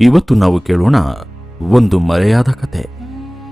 ಇವತ್ತು ನಾವು ಕೇಳೋಣ ಒಂದು ಮರೆಯಾದ ಕತೆ.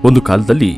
ಒಂದು ಕಾಲದಲ್ಲಿ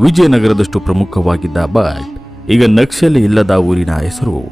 ವಿಜಯನಗರದಷ್ಟು ಪ್ರಮುಖವಾಗಿದ್ದ ಬಟ್ ಈಗ ನಕ್ಷಲೆ ಇಲ್ಲದ ಊರಿನ ಹೆಸರು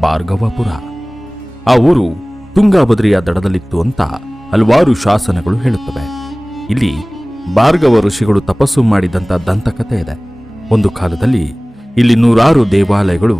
ಭಾರ್ಗವಪುರ. ಆ ಊರು ತುಂಗಾಭದ್ರಿಯ ದಡದಲ್ಲಿತ್ತು ಅಂತ ಹಲವಾರು ಶಾಸನಗಳು ಹೇಳುತ್ತವೆ. ಇಲ್ಲಿ ಭಾರ್ಗವ ಋಷಿಗಳು ತಪಸ್ಸು ಮಾಡಿದಂತ ದಂತಕತೆ ಇದೆ. ಒಂದು ಕಾಲದಲ್ಲಿ ಇಲ್ಲಿ ನೂರಾರು ದೇವಾಲಯಗಳು,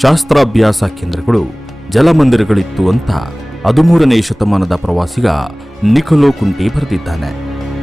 ಶಾಸ್ತ್ರಾಭ್ಯಾಸ ಕೇಂದ್ರಗಳು, ಜಲಮಂದಿರಗಳಿತ್ತು ಅಂತ ಹದಿಮೂರನೇ ಶತಮಾನದ ಪ್ರವಾಸಿಗ ನಿಖಲೋ ಕುಂಟಿ ಬರೆದಿದ್ದಾನೆ.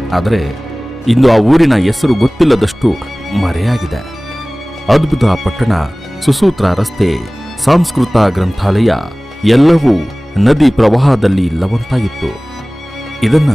ಆದರೆ ಇಂದು ಆ ಊರಿನ ಹೆಸರು ಗೊತ್ತಿಲ್ಲದಷ್ಟು ಮರೆಯಾಗಿದೆ. ಅದ್ಭುತ ಪಟ್ಟಣ, ಸುಸೂತ್ರ ರಸ್ತೆ, ಸಾಂಸ್ಕೃತ ಗ್ರಂಥಾಲಯ ಎಲ್ಲವೂ ನದಿ ಪ್ರವಾಹದಲ್ಲಿ ಇಲ್ಲವಂತಾಗಿತ್ತು. ಇದನ್ನ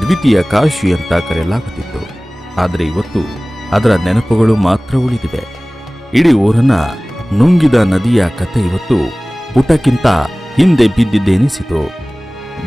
ದ್ವಿತೀಯ ಕಾಶಿ ಅಂತ ಕರೆಯಲಾಗುತ್ತಿತ್ತು. ಆದರೆ ಇವತ್ತು ಅದರ ನೆನಪುಗಳು ಮಾತ್ರ ಉಳಿದಿವೆ. ಇಡೀ ಊರನ್ನ ನುಂಗಿದ ನದಿಯ ಕತೆ ಇವತ್ತು ಪುಟಕ್ಕಿಂತ ಹಿಂದೆ ಬಿದ್ದಿದ್ದೆನಿಸಿತು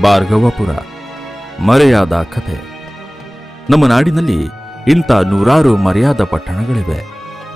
ಭಾರ್ಗವಪುರ, ಮರೆಯಾದ ಕಥೆ ನಮ್ಮ ನಾಡಿನಲ್ಲಿ ಇಂಥ ನೂರಾರು ಮರೆಯಾದ ಪಟ್ಟಣಗಳಿವೆ.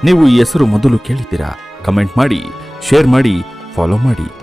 ನೀವು ಈ ಹೆಸರು ಮೊದಲು ಕೇಳಿದ್ದೀರಾ? ಕಮೆಂಟ್ ಮಾಡಿ, ಶೇರ್ ಮಾಡಿ, ಫಾಲೋ ಮಾಡಿ.